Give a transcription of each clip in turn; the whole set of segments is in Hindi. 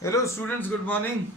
Hello students, good morning.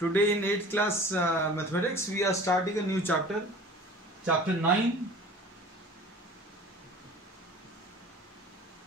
Today in 8th class uh, mathematics we are starting a new chapter, chapter 9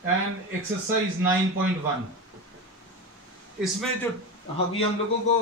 and exercise 9.1. इसमें जो अभी हम लोगों को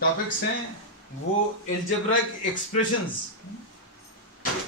टॉपिक्स हैं वो एल्जेब्रिक एक्सप्रेशंस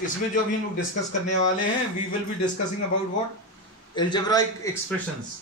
इसमें जो अभी हम लोग डिस्कस करने वाले हैं we will be discussing about what algebraic expressions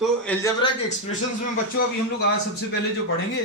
तो एल्जेब्रा के एक्सप्रेशन में बच्चों, अभी हम लोग आज सबसे पहले जो पढ़ेंगे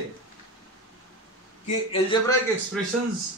कि एल्जेब्रिक एक्सप्रेशंस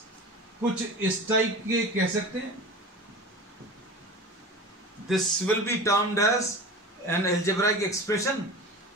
कुछ इस टाइप के कह सकते हैं। This will be termed as an algebraic expression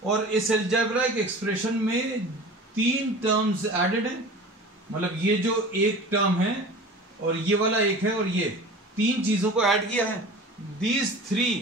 और इस एल्जेब्राइक एक्सप्रेशन में तीन टर्म्स एडेड हैं। मतलब ये जो एक टर्म है और ये वाला एक है और ये, तीन चीज़ों को ऐड किया है। These three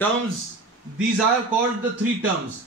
terms these are called the three terms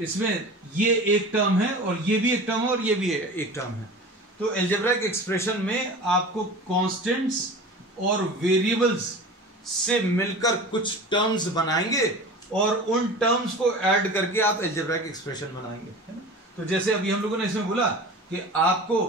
इसमें ये एक टर्म है और ये भी एक टर्म है और ये भी एक टर्म है। तो एल्जेब्रिक एक्सप्रेशन में आपको कांस्टेंट्स और वेरिएबल्स से मिलकर कुछ टर्म्स बनाएँगे और उन टर्म्स को ऐड करके आप एल्जेब्रिक एक्सप्रेशन बनाएँगे, है ना? तो जैसे अभी हम लोगों ने इसमें बोला कि आपको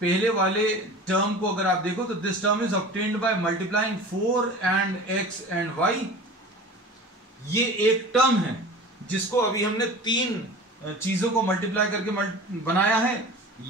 पहले वाले टर्म को अगर आप देखो तो this term is obtained by multiplying four and x and y ये एक टर्म है, जिसको अभी हमने तीन चीज़ों को मल्टीप्लाई करके बनाया है।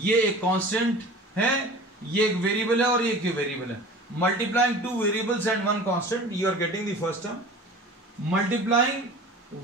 ये एक कांस्टेंट है, ये एक वेरिएबल है और ये एक वेरिएबल है। Multiplying two variables and one constant you are getting the first term multiplying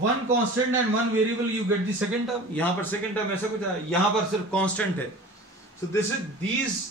one constant and one variable you get the second term यहाँ पर सेकंड टर्म ऐसा कुछ है, यहाँ पर सिर्फ़ कांस्टेंट है। So this is these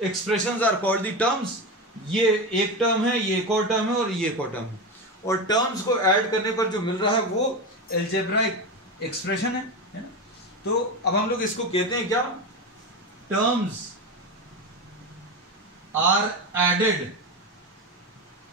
expressions are called the terms ये एक टर्म है, ये एक और टर्म है और ये एक और टर्म है। और टर्म्स को ऐड करने पर जो मिल रहा है वो एल्जेब्राइक एक्सप्रेशन है, है ना? तो अब हम लोग इसको कहते हैं क्या? Terms are added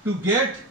to get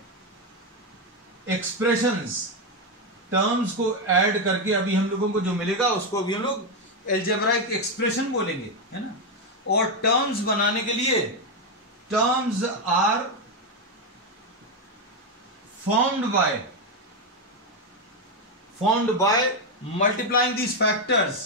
expressions terms को ऐड करके अभी हम लोगों को जो मिलेगा उसको अभी हम लोग एल्जेब्राइक एक्सप्रेशन बोलेंगे है ना? और टर्म्स बनाने के लिए terms are formed by formed by multiplying these factors,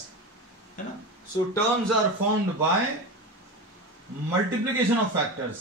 है ना? So, terms are formed by multiplication of factors.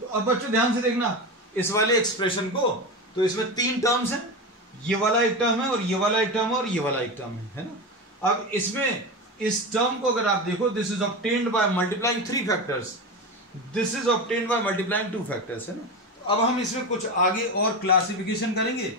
तो अब बच्चों ध्यान से देखना, इस वाले एक्सप्रेशन को तो इसमें तीन टर्म्स हैं, ये वाला एक टर्म है और ये वाला एक टर्म है और ये वाला एक टर्म है है ना? अब इसमें, इस टर्म को अगर आप देखो this is obtained by multiplying three factors this is obtain by multiplying two factors है ना? अब हम इसमें कुछ आगे और क्लासिफिकेशन करेंगे।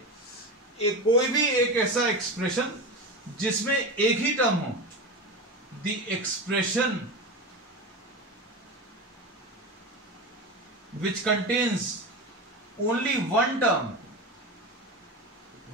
एक कोई भी एक ऐसा एक्सप्रेशन जिसमें एक ही टर्म हो the expression which contains only one term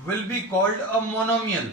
will be called a monomial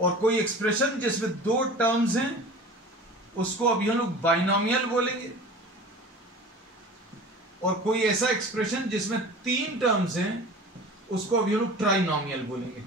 और कोई एक्सप्रेशन जिसमें दो टर्म्स हैं उसको अभी हम लोग बाइनोमियल बोलेंगे। और कोई ऐसा एक्सप्रेशन जिसमें तीन टर्म्स हैं, उसको अभी हम लोग ट्राइनोमियल बोलेंगे।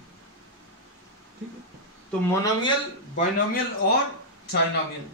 ठीक है? तो मोनोमियल बाइनोमियल और ट्राइनोमियल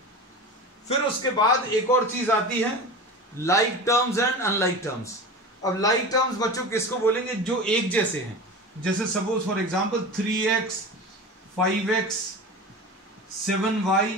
फिर उसके बाद एक और चीज़ आती है like terms and unlike terms अब लाइक टर्म्स बच्चों किसको बोलेंगे? जो एक जैसे हैं। जैसे suppose for example three x five x seven y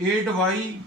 eight y,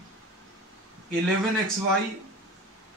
eleven x y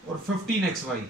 और फिफ्टीन एक्स वाई।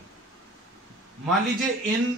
मान लीजिए इन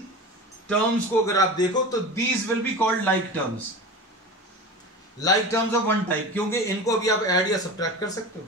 टर्म्स को अगर आप देखो तो these will be called like terms like terms of one type क्योंकि इनको अभी आप ऐड या सब्ट्रैक्ट कर सकते हो।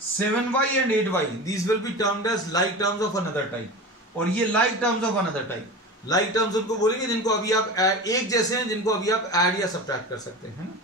Seven y and eight y these will be termed as like terms of another type और ये like terms of another type like terms उनको बोलेंगे, जिनको अभी आप एक जैसे हैं, जिनको अभी आप ऐड या सब्ट्रैक्ट कर सकते हैं ना?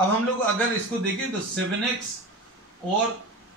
अब हम लोग अगर इसको देखें तो सेवन एक्स और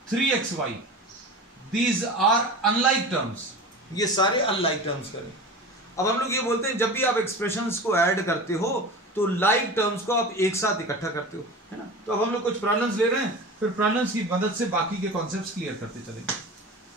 three x y these are unlike terms ये सारे अनलाइक टर्म्स करें। अब हम लोग ये बोलते हैं, जब भी आप एक्सप्रेशन को ऐड करते हो तो लाइक टर्म्स को आप एक साथ इकट्ठा करते हो, है ना? तो अब हम लोग कुछ प्रॉब्लम्स ले रहे हैं, फिर प्रॉब्लम्स की मदद से बाकी के कॉन्सेप्ट क्लियर करते चलेंगे।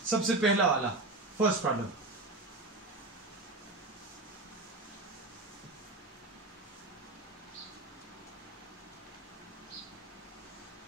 सबसे पहला वाला first problem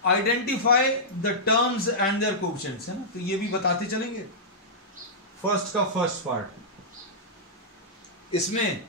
identify the terms and their coefficients है ना? तो ये भी बताते चलेंगे। फ़र्स्ट का फ़र्स्ट पार्ट इसमें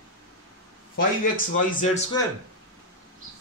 five x y z square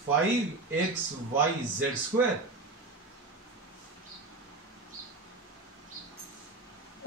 five x y z square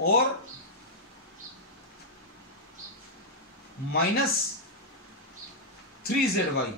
और माइनस थ्री जेड वाई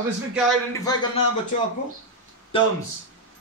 अब इसमें क्या आइडेंटिफाई करना है बच्चों आपको? टर्म्स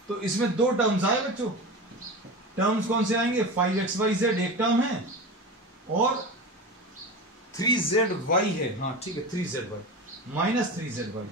तो इसमें दो टर्म्स आए बच्चों। टर्म्स कौन से आएँगे? फाइव एक्स वाई जेड एक टर्म है। और थ्री जेड वाई है। हाँ ठीक है three z y minus three z y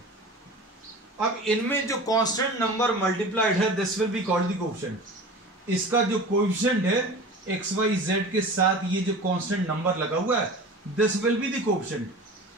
अब इनमें जो कांस्टेंट नंबर मल्टीप्लाइड है this will be called the coefficient इसका जो कोएफिशिएंट है एक्स वाई जेड के साथ ये जो कांस्टेंट नंबर लगा हुआ है this will be the coefficient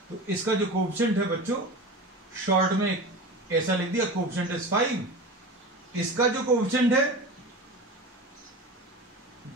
तो इसका जो कोएफिशिएंट है बच्चों शॉर्ट में ऐसा लिख दिया कोएफिशिएंट इज़ फाइव इसका जो कोएफिशिएंट है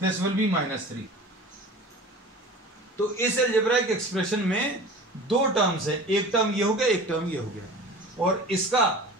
this will be minus three तो इस एल्जेब्राइक एक्सप्रेशन में दो टर्म्स है, एक टर्म ये हो गया, एक टर्म ये हो गया। और इसका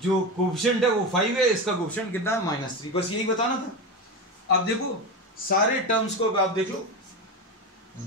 जो कोफिशियंट है, वो फाइव है, इसका कोफिशियंट कितना? है माइनस थ्री बस यही बताना था। अब देखो, सारे टर्म्स को आप देख लो।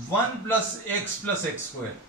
One plus x plus x square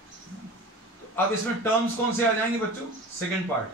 अब इसमें टर्म्स कौन से आ जाएँगे बच्चों? सेकेंड पार्ट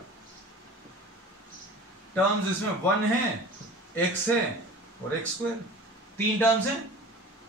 टर्म्स इसमें वन है एक्स है और एक्स स्क्वायर तीन टर्म्स हैं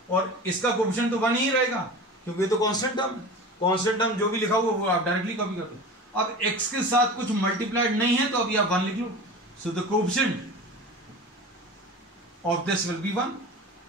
और इसका कोफिशिएंट तो वन ही रहेगा, क्योंकि ये तो कांस्टेंट टर्म कांस्टेंट टर्म जो भी लिखा हुआ वो आप डायरेक्टली कॉपी कर दो अब x के साथ कुछ मल्टीप्लाइड नहीं है तो अभी आप वन लिख लो। So the coefficient of this will be one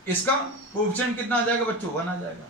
इसका कोफिशिएंट कितना आ जाएगा बच्चों? वन आ जाएगा।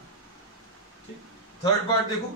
ठीक? थर्ड पार्ट देखो।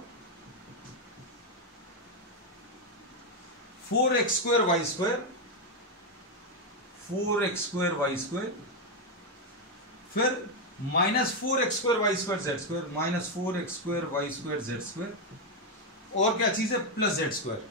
Four x square y square four x square y square फिर minus four x square y square z square minus four x square y square z square और क्या चीज़ है? प्लस जेड स्क्वायर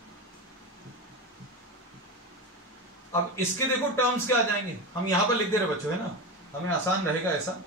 अब इसके देखो टर्म्स क्या आ जाएँगे। हम यहाँ पर लिख दे रहे बच्चों, है ना? हमें आसान रहेगा ऐसा।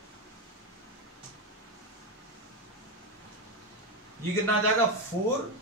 ये कितना आ जाएगा? Four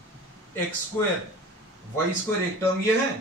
x square y square एक टर्म ये है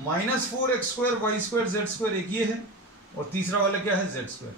minus four x square y square z square एक ये है, और तीसरा वाला क्या है जेड स्क्वायर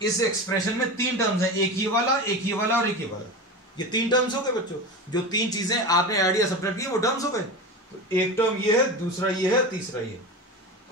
इस एक्सप्रेशन में तीन टर्म्स हैं, एक ये वाला, एक ये वाला और एक ये वाला। ये तीन टर्म्स हो गए बच्चों। जो तीन चीज़ें आपने आइडिया सपरेट किए वो टर्म्स हो गए। तो एक टर्म ये है, दूसरा ये है, तीसरा ये।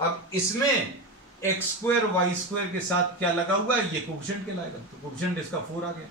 अब इसमें एक्स स्क्वायर वाई स्क्वायर के साथ क्या लगा हुआ है? ये कोफिशिएंट कहलाएगा तो कोफिशिएंट इसका फोर आ गया।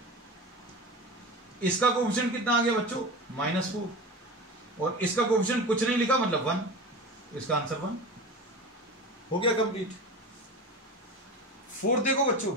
इसका कोफिशिएंट कितना आ गया बच्चों? माइनस फोर और इसका कोफिशिएंट कुछ नहीं लिखा मतलब वन इसका आंसर वन हो गया कंप्लीट फोर देखो बच्चों.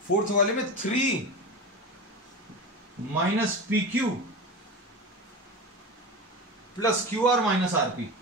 फोर्थ वाले में three minus p q plus q r minus r p.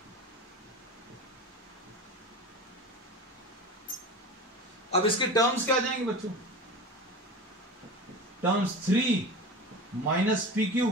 अब इसके टर्म्स क्या आ जाएँगे बच्चों? Terms three minus p q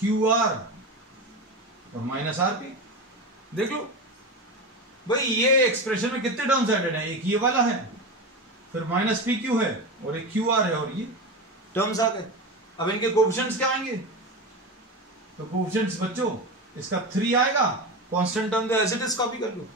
q r और माइनस आर पी देख लो, भाई ये एक्सप्रेशन में कितने टर्म्स एडेड हैं? एक ये वाला है, फिर माइनस पी क्यू है और एक क्यू आर है और ये टर्म्स आ गए। अब इनके कोफिशिएंट्स क्या आएँगे? तो कोफिशिएंट्स बच्चों, इसका थ्री आएगा constant term it is copy कर लो।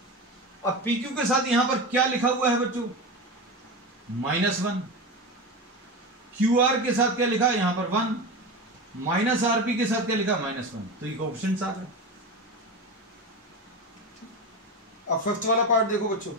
अब पी क्यू के साथ यहाँ पर क्या लिखा हुआ है बच्चों? माइनस वन क्यू आर के साथ क्या लिखा यहाँ पर वन माइनस आरपी के साथ क्या लिखा? माइनस वन तो ये कोफिशिएंट्स आ गए। अब फिफ्थ वाला पार्ट देखो बच्चों।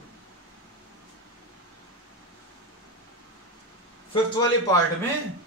फिफ्थ वाले पार्ट में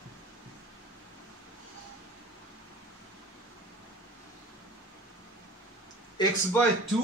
x by two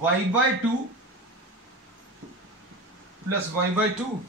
y by two plus y by two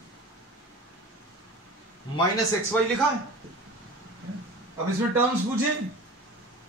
minus x y लिखा है। अब इसमें टर्म्स पूछे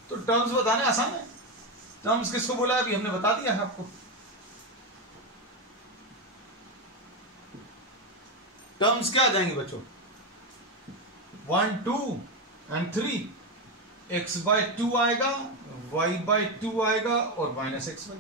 तो टर्म्स बताने आसान है। टर्म्स किसको बोला है? अभी हमने बता दिया है आपको। टर्म्स क्या आ जाएँगे बच्चों? One two and three x by two आएगा। वाई बाई टू आएगा और माइनस एक्स वाई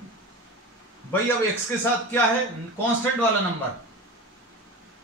भाई, अब एक्स के साथ क्या है? कांस्टेंट वाला नंबर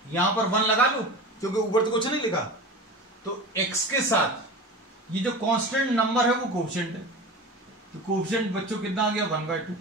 यहाँ पर वन लगा लो, क्योंकि ऊपर तो कुछ नहीं लिखा। तो एक्स के साथ, ये जो कांस्टेंट नंबर है, वो कोफिशिएंट है। तो कोफिशिएंट बच्चों कितना आ गया? वन बाय टू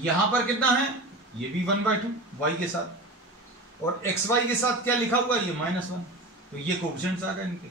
यहाँ पर कितना है? ये भी वन बाय टू वाई के साथ। और एक्स वाई के साथ क्या लिखा हुआ ये माइनस वन तो ये कोफिशिएंट्स आ गए इनके।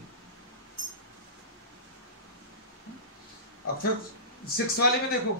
अब फिर सिक्स वाले में देखो।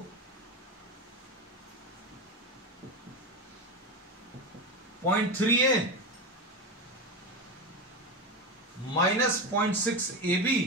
Point three a minus point six a b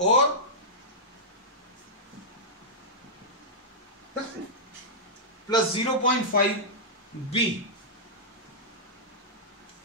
और plus zero point five b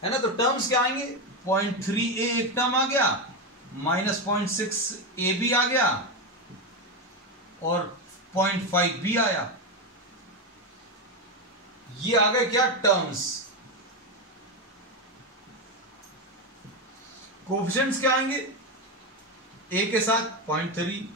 है ना तो टर्म्स क्या आएँगे? पॉइंट थ्री ए एक टर्म आ गया, minus point six a b आ गया, और पॉइंट फाइव बी आया। ये आ गए क्या टर्म्स? कोफिशिएंट्स क्या आएँगे? ए के साथ पॉइंट थ्री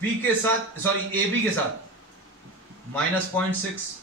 बी के साथ सॉरी ए बी के साथ माइनस पॉइंट सिक्स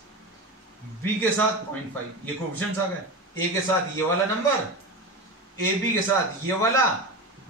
बी के साथ पॉइंट फाइव। ये कोफिशिएंट्स आ गए। ए के साथ ये वाला नंबर ए बी के साथ ये वाला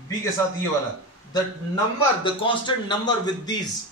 बी के साथ ये वाला. The number the constant number with these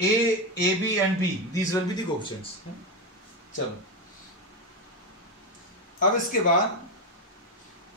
a a b and b these will be the coefficients चलो. अब इसके बाद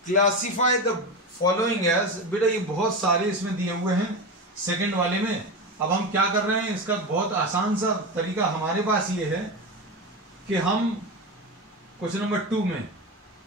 क्लासिफाई द फॉलोइंग एज बेटा ये बहुत सारे इसमें दिए हुए हैं सेकंड वाले में. अब हम क्या कर रहे हैं, इसका बहुत आसान सा तरीका हमारे पास ये है कि हम क्वेश्चन नंबर टू में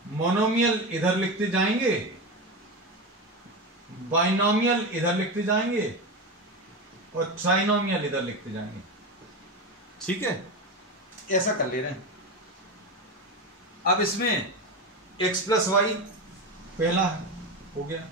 मोनोमियल इधर लिखते जाएँगे बाइनोमियल इधर लिखते जाएँगे और ट्राइनोमियल इधर लिखते जाएँगे। ठीक है? ऐसा कर ले रहे हैं। अब इसमें x प्लस वाई पहला हो गया।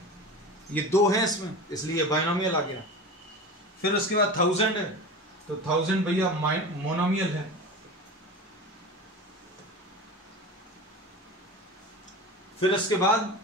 ये दो है इसमें, इसलिए बाइनोमियल आ गया। फिर उसके बाद थाउज़ेंड है तो थाउज़ेंड भैया मोनोमियल है। फिर उसके बाद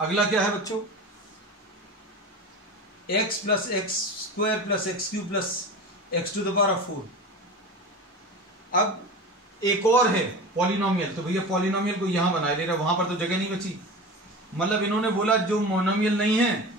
अगला क्या है बच्चों? X plus x square plus x cube plus x to the of four अब एक और है पॉलिनोमियल तो भैया पॉलिनोमियल को यहाँ बना ले रहा वहाँ पर तो जगह नहीं बची। मतलब इन्होंने बोला जो मोनोमियल नहीं है,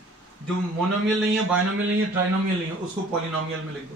जो मोनोमियल नहीं है बायनोमियल नहीं है ट्राइनोमियल नहीं है, उसको पॉलिनोमियल में लिख दो।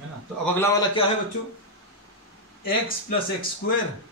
है ना? तो अब अगला वाला क्या है बच्चों? X plus x square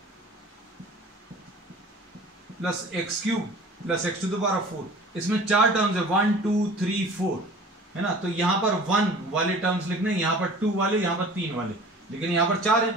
plus x cube plus x to the power four इसमें चार टर्म्स है. वन टू थ्री फोर है ना? तो यहाँ पर वन वाले टर्म्स लिखने, यहाँ पर टू वाले, यहाँ पर तीन वाले. लेकिन यहाँ पर चार है.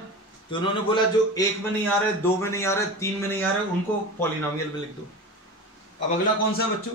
तो उन्होंने बोला, जो एक में नहीं आ रहे दो में नहीं आ रहे तीन में नहीं आ रहे उनको पॉलिनोमियल में लिख दो. अब अगला कौन सा है बच्चों?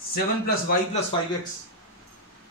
Seven plus y plus five x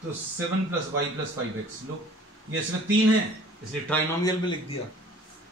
तो seven plus y plus five x लो. ये इसमें तीन है. इसलिए ट्राइनोमियल में लिख दिया.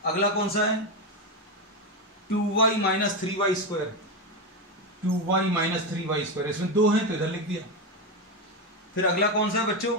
अगला कौन सा है? Two y minus three y square. Two y minus three y square. इसमें दो हैं तो इधर लिख दिया। फिर अगला कौन सा है बच्चों?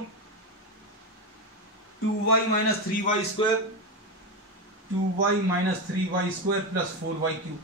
Two y minus three y square. Two y minus three y square plus four y cube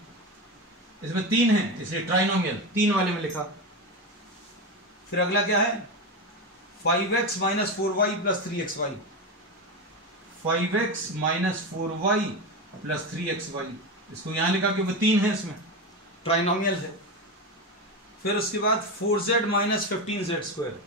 इसमें तीन है, इसलिए ट्राइनोमियल, तीन वाले में लिखा। फिर अगला क्या है? Five x minus four y plus three x y. Five x minus four y plus three x y. इसको यहाँ लिखा क्योंकि तीन है इसमें। ट्राइनोमियल है। फिर उसके बाद four Z minus fifteen Z square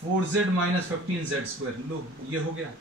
four Z minus fifteen Z square लो, ये हो गया।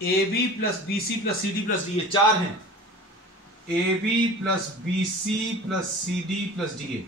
A B plus B C plus C D plus D A चार हैं। A B plus B C plus C D plus D A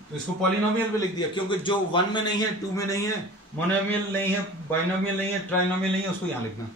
तो इसको पॉलिनोमियल में लिख दिया, क्योंकि जो वन में नहीं है टू में नहीं है मोनोमियल नहीं है बाइनोमियल नहीं है ट्राइनोमियल नहीं है, उसको यहाँ लिखना।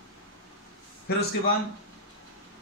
फिर उसके बाद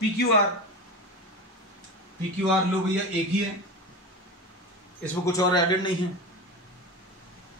P Q R P Q R लो भैया, एक ही है। इसमें कुछ और एडेड नहीं है।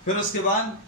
फिर उसके बाद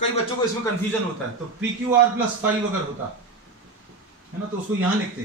कई बच्चों को इसमें कंफ्यूजन होता है। तो P Q R plus five अगर होता, है ना तो उसको यहाँ लिखते।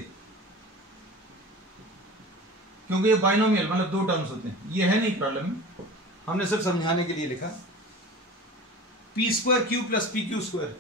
क्योंकि ये बाइनोमियल मतलब दो टर्म्स होते हैं। ये है नहीं प्रॉब्लम हमने सिर्फ़ समझाने के लिए लिखा। P square Q plus P Q square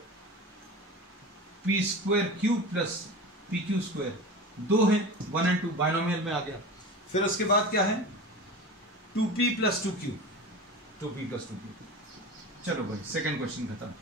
P square Q plus P Q square दो है वन एंड टू बाइनोमियल में आ गया। फिर उसके बाद क्या है? Two P plus two Q two P plus two Q चलो भाई सेकंड क्वेश्चन खत्म।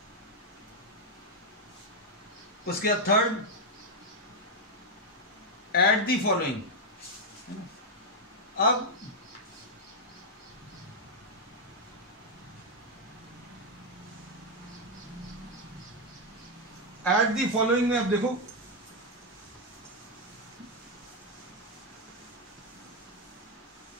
उसके बाद थर्ड एड दी फॉलोइंग अब एट दी फॉलोइंग में, अब देखो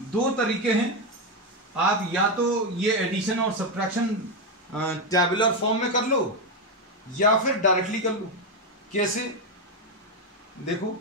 दो तरीके हैं। आप या तो ये एडिशन और सब्ट्रैक्शन टेबुलर फॉर्म में कर लो, या फिर डायरेक्टली कर लो। कैसे? देखो।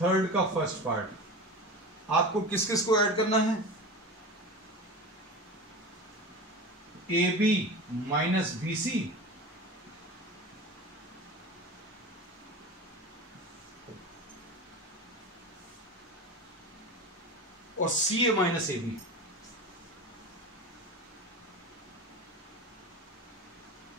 थर्ड का फ़र्स्ट पार्ट आपको किस किस को ऐड करना है? A B minus B C और C A minus A B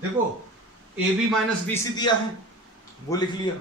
देखो A B minus B C दिया है, वो लिख लिया।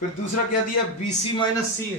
फिर दूसरा क्या दिया? बी सी माइनस सी ए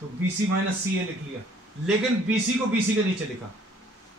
तो बी सी माइनस सी ए लिख लिया। लेकिन बीसी को बीसी के नीचे लिखा।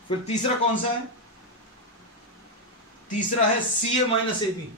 फिर तीसरा कौन सा है? तीसरा है सी ए माइनस ए बी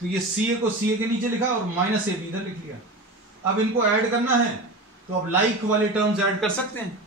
तो ये सी ए को सी ए के नीचे लिखा और माइनस ए बी इधर लिख लिया। अब इनको ऐड करना है तो अब लाइक वाले टर्म्स ऐड कर सकते हैं।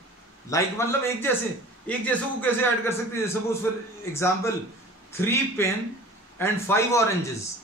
लाइक मतलब एक जैसे। एक जैसे को कैसे ऐड कर सकते हैं? Suppose for example three pen and five oranges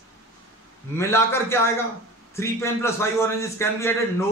मिलाकर क्या आएगा? Three pen plus five oranges can be added no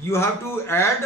you have to add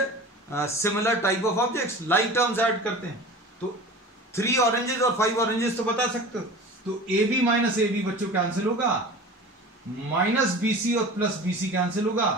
similar type of objects like terms add करते हैं। तो थ्री ऑरेंजेस और फाइव ऑरेंजेस तो बता सकते हो। तो A B minus A B बच्चों कैंसिल होगा। माइनस बी सी और प्लस बी सी कैंसिल होगा।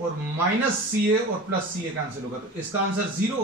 और माइनस सी ए और प्लस सी ए कैंसिल होगा। तो इसका answer zero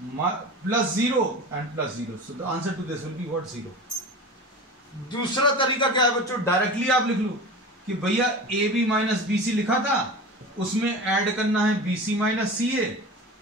plus zero and plus zero so the answer to this will be what zero दूसरा तरीका क्या है बच्चों? डायरेक्टली आप लिख लो कि भैया A B minus B C लिखा था, उसमें ऐड करना है बी सी माइनस सी ए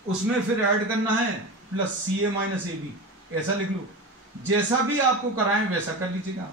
उसमें फिर ऐड करना है plus C A minus A B ऐसा लिख लो। जैसा भी आपको कराएँ, वैसा कर लीजिएगा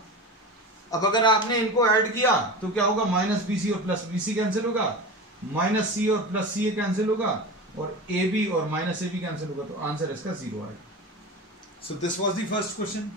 अब अगर आपने इनको ऐड किया तो क्या होगा? माइनस बी सी और प्लस बी सी कैंसिल होगा। माइनस सी और प्लस सी ए कैंसिल होगा, और ए बी और माइनस ए बी कैंसिल होगा तो आंसर इसका ज़ीरो आएगा। So this was the first question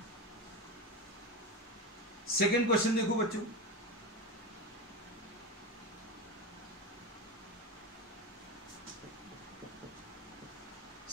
second question देखो बच्चों।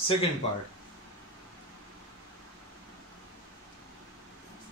सेकेंड पार्ट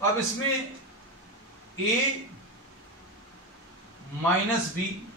अब इसमें ए माइनस बी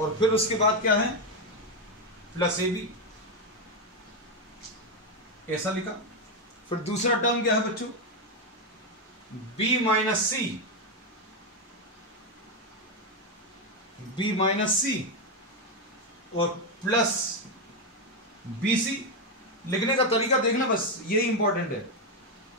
और फिर उसके बाद क्या है? प्लस ए बी ऐसा लिखा। फिर दूसरा टर्म क्या है बच्चों? B minus C B minus C और प्लस बीसी लिखने का तरीका देखना बस, यही इंपॉर्टेंट है।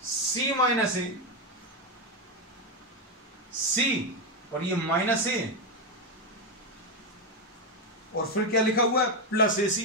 सी माइनस ए सी और ये माइनस ए और फिर क्या लिखा हुआ है? प्लस ए सी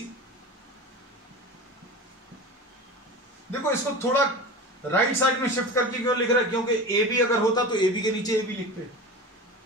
देखो, इसको थोड़ा राइट साइड में शिफ्ट करके क्यों लिख रहा है? क्योंकि ए बी अगर होता तो ए बी के नीचे ए बी लिखते।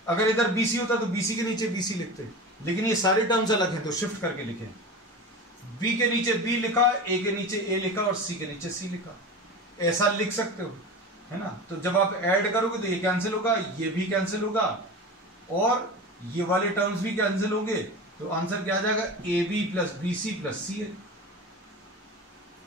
अगर इधर बीसी होता तो बीसी के नीचे बीसी लिखते। लेकिन ये सारे टर्म्स अलग हैं तो शिफ्ट करके लिखे। बी के नीचे बी लिखा ए के नीचे ए लिखा और सी के नीचे सी लिखा। ऐसा लिख सकते हो, है ना? तो जब आप ऐड करोगे तो ये कैंसिल होगा, ये भी कैंसिल होगा और ये वाले टर्म्स भी कैंसिल होंगे। तो आंसर क्या आ जाएगा? A B plus B C plus C A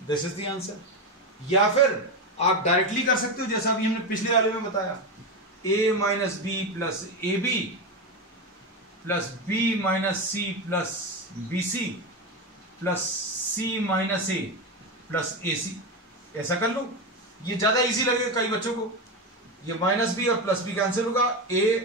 this is the answer या फिर आप डायरेक्टली कर सकते हो, जैसा अभी हमने पिछले वाले में बताया। A minus B plus A B plus B minus C plus B C plus C minus A plus A C. ऐसा कर लो। ये ज़्यादा इजी लगेगा कई बच्चों को। ये माइनस बी और प्लस बी कैंसिल होगा। ए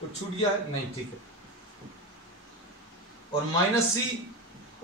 कुछ छूट गया है। नहीं, ठीक है। और माइनस सी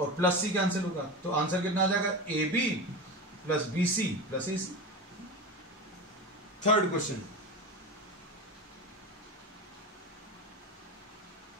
और प्लस सी कैंसिल होगा। तो आंसर कितना आ जाएगा? A B plus B C plus A C. Third question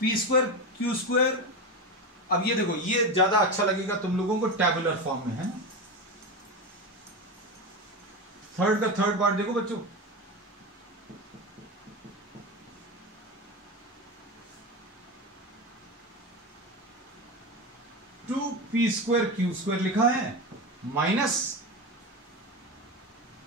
P square Q square अब ये देखो, ये ज़्यादा अच्छा लगेगा तुम लोगों को टेबुलर फॉर्म में, है थर्ड का थर्ड पार्ट देखो बच्चों। Two P square Q square लिखा है, माइनस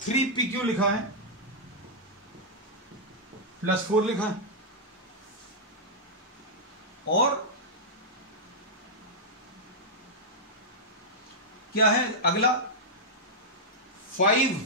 थ्री पी क्यू लिखा है, प्लस फोर लिखा है। और क्या है? अगला। फाइव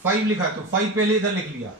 फाइव लिखा है तो फाइव पहले इधर लिख लिया।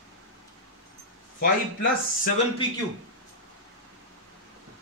Five plus seven P Q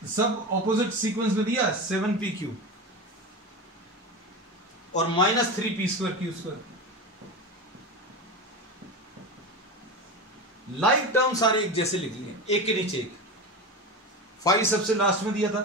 सब ऑपोजिट सीक्वेंस में दिया सेवन पी क्यू और minus three P square Q square like term सारे एक जैसे लिख लिए, एक के नीचे एक। फाइव सबसे लास्ट में दिया था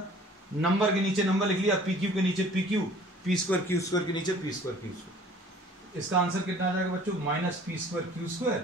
नंबर के नीचे नंबर लिख लिया पी क्यू के नीचे P Q P square Q square के नीचे पी स्क्वायर क्यू स्क्वायर इसका आंसर कितना आ जाएगा बच्चों? Minus P square Q square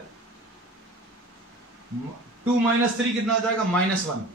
two minus three कितना आ जाएगा? माइनस वन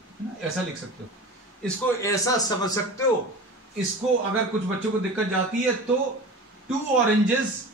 ऐसा लिख सकते हो. इसको ऐसा समझ सकते हो. इसको अगर कुछ बच्चों को दिक्कत जाती है तो two oranges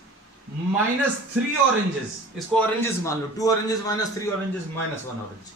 minus three oranges इसको ऑरेंजेस मान लो. Two oranges minus three oranges minus one orange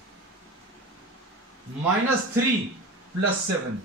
minus three plus seven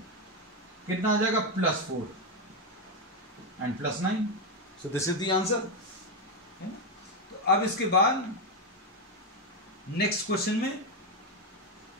कितना आ जाएगा? Plus four and plus nine so this is the answer तो अब इसके बाद नेक्स्ट क्वेश्चन में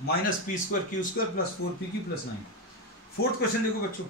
minus P square Q square plus four P Q plus nine fourth question देखो बच्चों.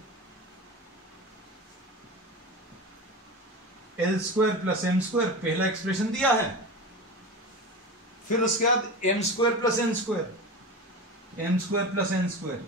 L square plus M square पहला एक्सप्रेशन दिया है. फिर उसके बाद M square plus N square M square plus N square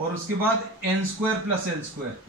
और उसके बाद N square plus L square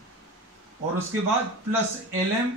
और उसके बाद plus L M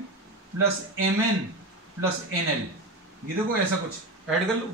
plus M N plus N L ये देखो ऐसा कुछ। ऐड कर लो।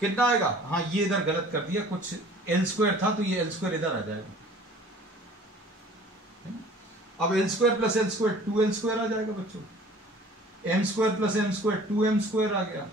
कितना आएगा? हाँ ये इधर गलत कर दिया। कुछ एल स्क्वायर था तो ये एल स्क्वायर इधर आ जाएगा। अब L square plus L square two L square आ जाएगा बच्चों। M square plus M square two M square आ गया।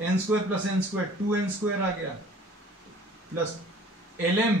N square plus N square two N square आ गया। Plus L M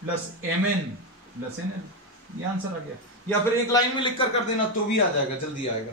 plus M N L ये आंसर आ गया। या फिर एक लाइन में लिखकर कर देना तो भी आ जाएगा, जल्दी आएगा।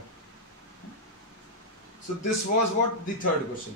So this was what the third question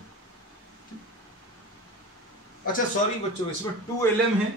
अच्छा सॉरी बच्चों, इसमें टू एल एम है।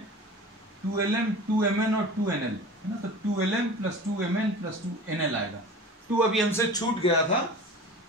Two L M two M N और टू एन एल है ना? तो two L M plus two M N plus two N L आएगा। टू अभी हमसे छूट गया था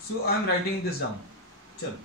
so I am writing this down चलो।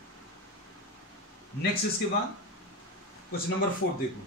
नेक्स्ट इसके बाद क्वेश्चन नंबर फोर देखो।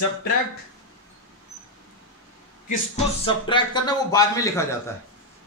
सब्ट्रैक्ट किसको सब्ट्रैक्ट करना वो बाद में लिखा जाता है।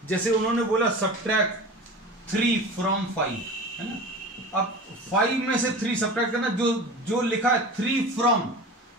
जैसे उन्होंने बोला सब्ट्रैक्ट थ्री फ्रॉम फाइव है ना? अब फाइव में से थ्री सब्ट्रैक्ट करना, जो जो लिखा है थ्री फ्रॉम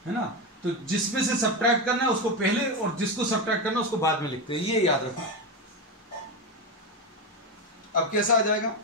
है ना? तो जिसमें से सब्ट्रैक्ट करना है, उसको पहले और जिसको सब्ट्रैक्ट करना है, उसको बाद में लिखते हैं। ये याद रखो। अब कैसा आ जाएगा?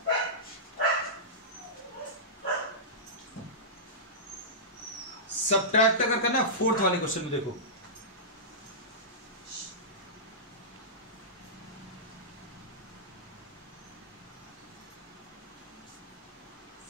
सब्ट्रैक्ट अगर करना है फोर्थ वाले क्वेश्चन में देखो।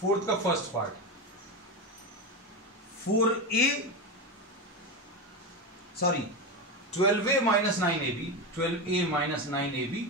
फोर्थ का first part four A sorry twelve A minus nine A B twelve A minus nine A B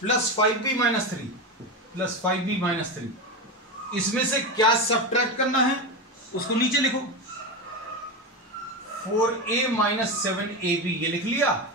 plus five B minus three plus five B minus three इसमें से क्या सब्ट्रैक्ट करना है? उसको नीचे लिखो। Four A minus seven A B, ये लिख लिया।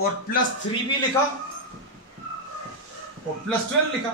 और प्लस थ्री भी लिखा। और प्लस ट्वेल्व लिखा।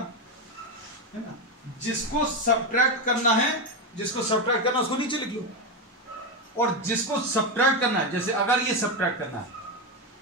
है ना? जिसको सब्ट्रैक्ट करना है, जिसको सब्ट्रैक्ट करना उसको नीचे लिख लो। और जिसको सब्ट्रैक्ट करना है, जैसे अगर ये सब्ट्रैक्ट करना है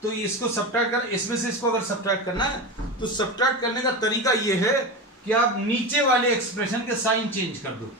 तो इसको सब्ट्रैक्ट करना इसमें से इसको अगर सब्ट्रैक्ट करना है तो सब्ट्रैक्ट करने का तरीका ये है कि आप नीचे वाले एक्सप्रेशन के साइन चेंज कर दो।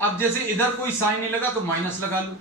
अब जैसे इधर कोई साइन नहीं लगा तो माइनस लगा लो।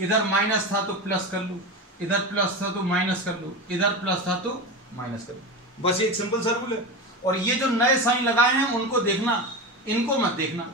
इधर माइनस था तो प्लस कर लो। इधर प्लस था तो माइनस कर लो। इधर प्लस था तो माइनस कर लो। बस ये एक सिंपल सर्कुल है। और ये जो नए साइन लगाए हैं, उनको देखना। इनको मत देखना।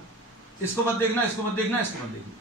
इसको मत देखना, इसको मत देखना, इसको मत देखना।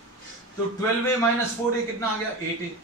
तो twelve A minus four A कितना आ गया? Eight A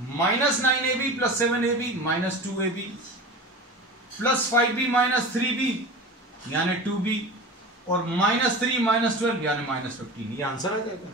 minus nine A B plus seven A B minus two A B plus five B minus three B यानी टू बी और माइनस थ्री, माइनस ट्वेल्व, यानी माइनस फिफ्टीन। ये आंसर आ जाएगा।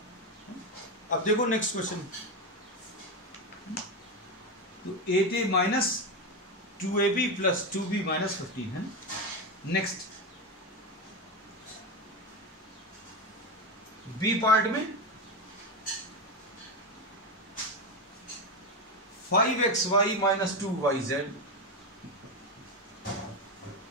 अब देखो नेक्स्ट क्वेश्चन तो eight A minus two A B plus two B minus fifteen है नेक्स्ट बी पार्ट में five X Y minus two Y Z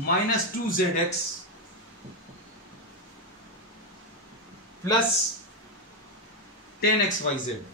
minus two Z X plus ten X Y Z.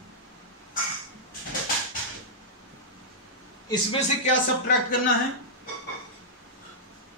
इसमें से क्या सब्ट्रैक्ट करना है?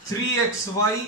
Three X Y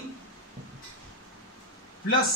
plus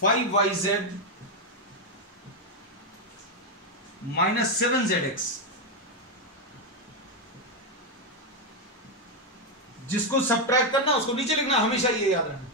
five Y Z minus seven Z X. जिसको सब्ट्रैक्ट करना, उसको नीचे लिखना, हमेशा ये याद रखना।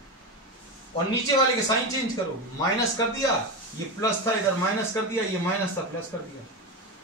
और नीचे वाले के साइन चेंज करो। माइनस कर दिया, ये प्लस था इधर माइनस कर दिया, ये माइनस था प्लस कर दिया।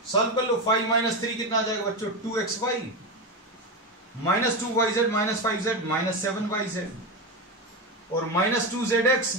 सॉल्व कर लो फाइव माइनस थ्री कितना आ जाएगा बच्चों? Two X Y minus two Y Z minus five Z minus seven Y Z और minus two Z X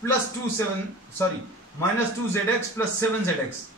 plus two seven sorry minus two Z X plus seven Z X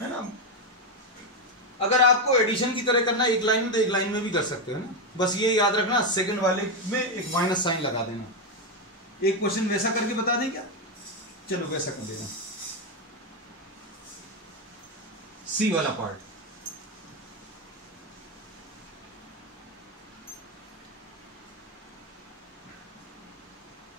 है ना अगर आपको एडिशन की तरह करना एक लाइन में तो एक लाइन में भी कर सकते हो ना। बस ये याद रखना सेकंड वाले में एक माइनस साइन लगा देना। एक क्वेश्चन वैसा करके बता दें क्या? चलो वैसा कर देना सी वाला पार्ट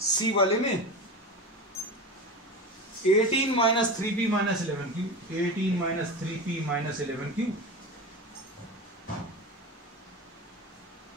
सी वाले में 18 minus three P minus eleven Q eighteen minus three P minus eleven Q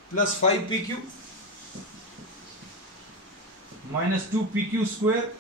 plus five P Q minus two P Q square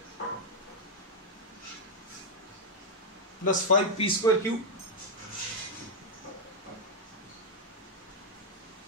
plus five P square Q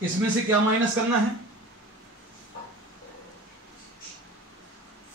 इसमें से क्या माइनस करना है?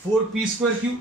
Four P square Q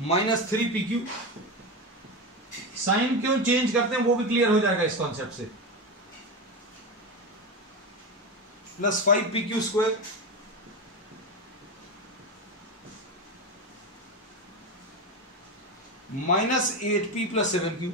minus three P Q. Sign क्यों चेंज करते हैं वो भी क्लियर हो जाएगा इस कॉन्सेप्ट से। Plus five P Q square. Minus eight P plus seven Q.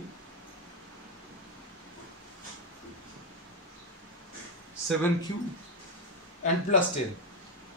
Seven Q and plus ten.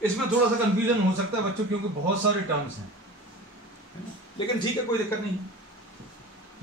इसमें थोड़ा सा कंफ्यूजन हो सकता है बच्चों, क्योंकि बहुत सारे टर्म्स हैं। लेकिन ठीक है कोई दिक्कत नहीं।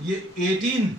ये eighteen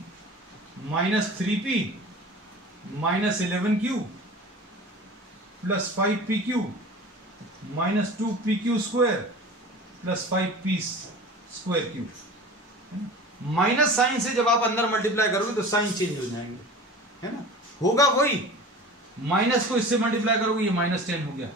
minus three P minus eleven Q plus five P Q minus two P Q square plus five P square Q minus sign से जब आप अंदर मल्टीप्लाई करोगे तो साइन चेंज हो जाएँगे। है ना? होगा वही। माइनस को इससे मल्टीप्लाई करोगे, ये माइनस टेन हो गया।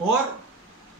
और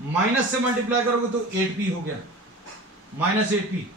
माइनस से मल्टीप्लाई करोगे तो एट पी हो गया। Minus eight P.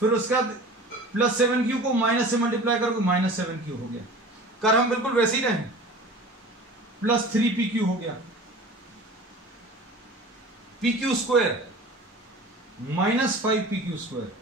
फिर उसका प्लस सेवन क्यू को माइनस से मल्टीप्लाई करोगे, माइनस सेवन क्यू हो गया। कर हम बिल्कुल वैसे ही रहे प्लस थ्री पी क्यू हो गया। P Q square, minus five P Q square,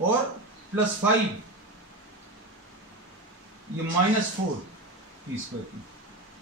और प्लस फाइव, ये माइनस फोर पी स्क्वायर की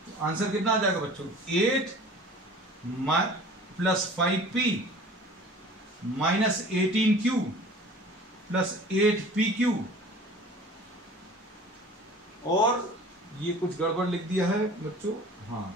तो आंसर कितना आ जाएगा बच्चों? Eight plus five P minus eighteen Q plus eight P Q और ये कुछ गड़बड़ लिख दिया है, बच्चों। हाँ।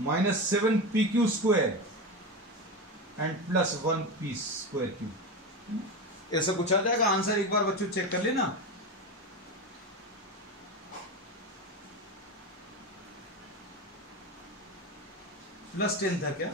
Minus seven P Q square and plus one P square Q ऐसा कुछ आ जाएगा? आंसर एक बार बच्चों चेक कर लेना। प्लस टेन था क्या?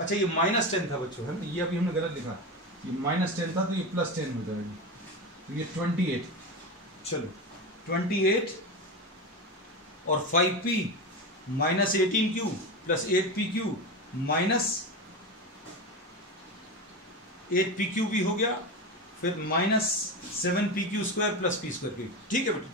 अच्छा ये माइनस टेन था बच्चों, है ना? ये अभी हमने गलत लिखा। ये माइनस टेन था तो ये प्लस टेन हो जाएगी। तो ये ट्वेंटी एट चलो। ट्वेंटी एट और five P minus eighteen Q plus eight P Q minus eight P Q भी हो गया, फिर minus seven P Q square plus P square ठीक है बेटा?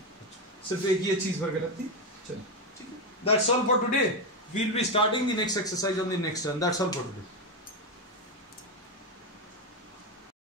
सिर्फ़ एक ये चीज़ पर गलत थी। चलो, ठीक है। That's all for today We will be starting the next exercise on the next turn. That's all for today.